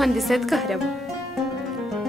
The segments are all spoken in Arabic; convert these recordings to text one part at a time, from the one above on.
مهندسة كهرباء.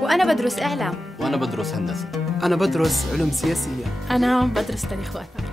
وأنا بدرس إعلام. وأنا بدرس هندسة. أنا بدرس علوم سياسية. أنا بدرس تاريخ وآثار.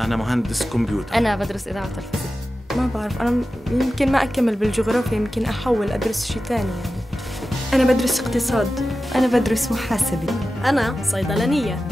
أنا مهندس كمبيوتر. أنا بدرس إذاعة الفيزياء ما بعرف أنا يمكن ما أكمل بالجغرافيا يمكن أحول أدرس شيء ثاني يعني. أنا بدرس اقتصاد. أنا بدرس محاسبة. أنا صيدلانية.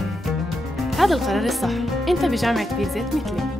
هذا القرار الصح. أنت بجامعة بيرزيت مثلي.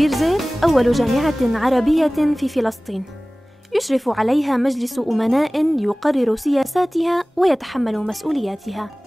بيرزيت أول جامعة عربية في فلسطين. يشرف عليها مجلس أمناء يقرر سياساتها ويتحمل مسؤولياتها.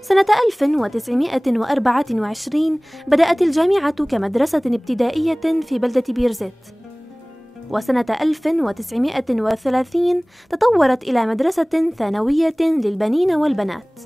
سنة 1924 بدأت الجامعة كمدرسة ابتدائية في بلدة بيرزيت وسنة 1930 تطورت إلى مدرسة ثانوية للبنين والبنات.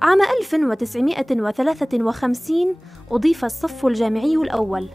عام 1953 أضيف الصف الجامعي الأول.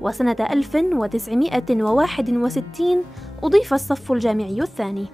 وسنة 1961 أضيف الصف الجامعي الثاني.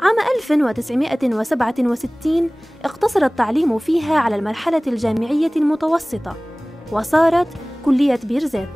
عام 1967 اقتصر التعليم فيها على المرحلة الجامعية المتوسطة وصارت كلية بيرزيت.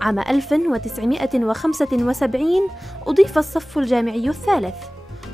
عام 1975 أضيف الصف الجامعي الثالث.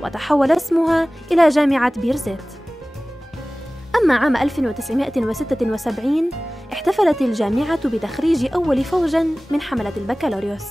وتحول اسمها إلى جامعة بيرزيت. أما عام 1976 احتفلت الجامعة بتخريج أول فوج من حملة البكالوريوس.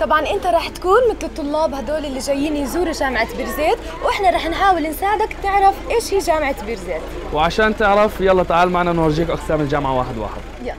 طبعا أنت راح تكون مثل الطلاب هدول اللي جايين يزوروا جامعة بيرزيت وإحنا راح نحاول نساعدك تعرف إيش هي جامعة بيرزيت. وعشان تعرف يلا تعال معنا نورجيك أقسام الجامعة واحد واحد. يلا.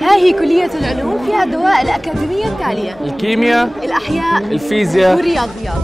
هاي هي كلية العلوم فيها الدوائر الأكاديمية التالية. الكيمياء الأحياء الفيزياء. والرياضيات.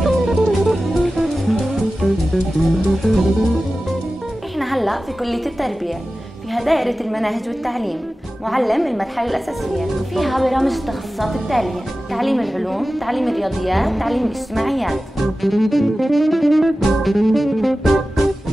في كلية التربية فيها دائرة المناهج والتعليم معلم المرحلة الأساسية. وفيها برامج التخصصات التالية تعليم العلوم تعليم الرياضيات تعليم الاجتماعيات.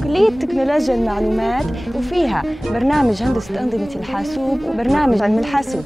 كلية تكنولوجيا المعلومات وفيها برنامج هندسة أنظمة الحاسوب وبرنامج علم الحاسوب.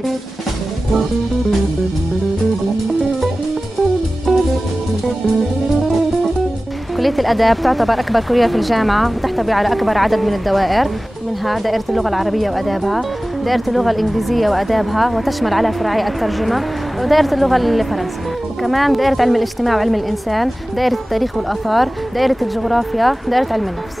كلية الأداب تعتبر أكبر كلية في الجامعة وتحتوي على أكبر عدد من الدوائر منها دائرة اللغة العربية وأدابها دائرة اللغة الإنجليزية وأدابها وتشمل على فرعي الترجمة ودائرة اللغة الفرنسية. وكمان دائرة علم الاجتماع وعلم الإنسان دائرة التاريخ والآثار دائرة الجغرافيا دائرة علم النفس.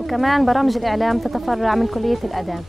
وكمان برامج الإعلام تتفرع من كلية الآداب.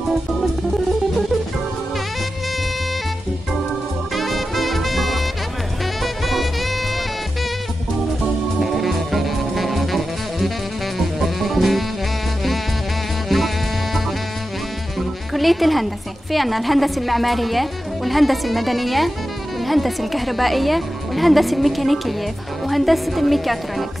كلية الهندسة. في عنا الهندسة المعمارية والهندسة المدنية والهندسة الكهربائية والهندسة الميكانيكية وهندسة الميكاترونكس.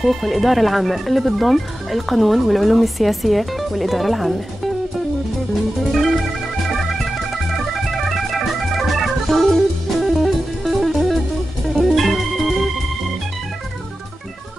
الحقوق والإدارة العامة اللي بتضم القانون والعلوم السياسية والإدارة العامة.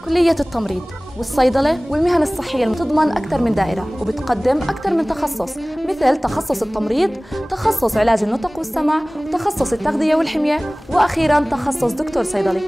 كلية التمريض والصيدلة والمهن الصحية بتضمن أكثر من دائرة وبتقدم أكثر من تخصص مثل تخصص التمريض تخصص علاج النطق والسمع وتخصص التغذية والحمية وأخيرا تخصص دكتور صيدلي.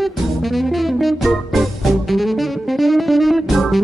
هون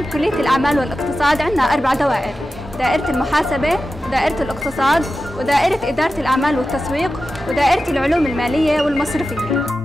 بكلية الأعمال والاقتصاد عندنا أربع دوائر. دائرة المحاسبة ودائرة الاقتصاد ودائرة إدارة الأعمال والتسويق ودائرة العلوم المالية والمصرفية.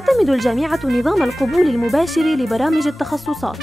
تعتمد الجامعة نظام القبول المباشر لبرامج التخصصات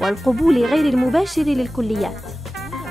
والقبول غير المباشر للكليات.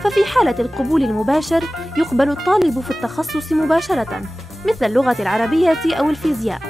ففي حالة القبول المباشر يقبل الطالب في التخصص مباشرة مثل اللغة العربية أو الفيزياء.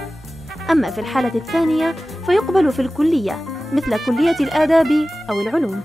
أما في الحالة الثانية فيقبل في الكلية مثل كلية الآداب أو العلوم.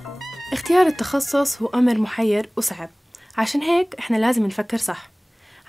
اختيار التخصص هو أمر محير وصعب. عشان هيك إحنا لازم نفكر صح.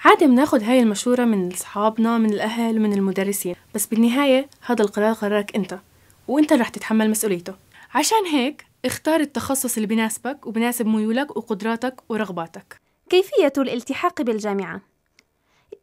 عادي بناخد هاي المشورة من أصحابنا من الأهل من المدرسين. بس بالنهاية هذا القرار قرارك أنت وأنت رح تتحمل مسؤوليته. عشان هيك اختار التخصص اللي بيناسبك وبناسب ميولك وقدراتك ورغباتك. كيفية الالتحاق بالجامعة؟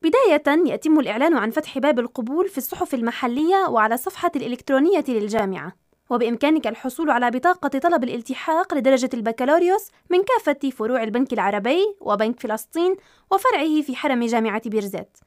بداية يتم الإعلان عن فتح باب القبول في الصحف المحلية وعلى صفحة الإلكترونية للجامعة. وبإمكانك الحصول على بطاقة طلب الالتحاق لدرجة البكالوريوس من كافة فروع البنك العربي وبنك فلسطين وفرعه في حرم جامعة بيرزيت.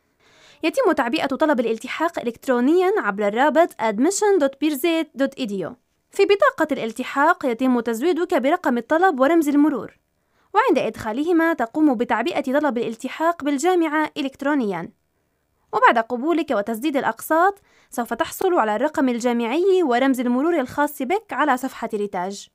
يتم تعبئة طلب الالتحاق إلكترونياً عبر الرابط admission.birzeit.edu في بطاقة الالتحاق يتم تزويدك برقم الطلب ورمز المرور. وعند إدخالهما تقوم بتعبئة طلب الالتحاق بالجامعة إلكترونياً. وبعد قبولك وتسديد الأقساط سوف تحصل على الرقم الجامعي ورمز المرور الخاص بك على صفحة ريتاج.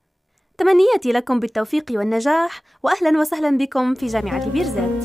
تمنياتي لكم بالتوفيق والنجاح وأهلا وسهلا بكم في جامعة بيرزيت